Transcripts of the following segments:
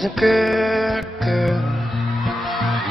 She's a good girl.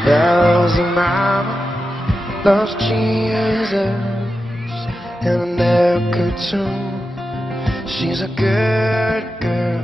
Loves her mama. Loves Jesus. And America too. She's a good girl.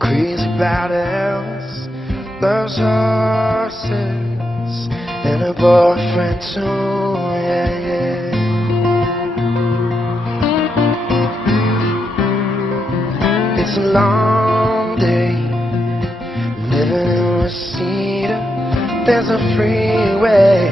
Crazy about Elvis. Loves horses. And her boyfriend too. Yeah, yeah. It's a long There's a freeway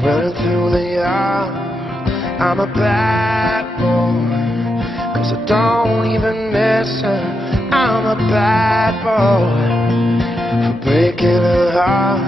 running through the yard. I'm a bad boy, cause I don't even miss her. I'm a bad boy for breaking her heart,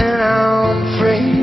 and I'm free.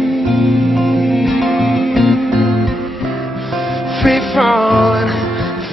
Free falling,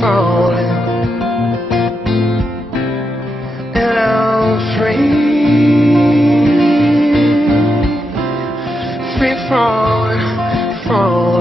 falling. and I'm free, phone, phone.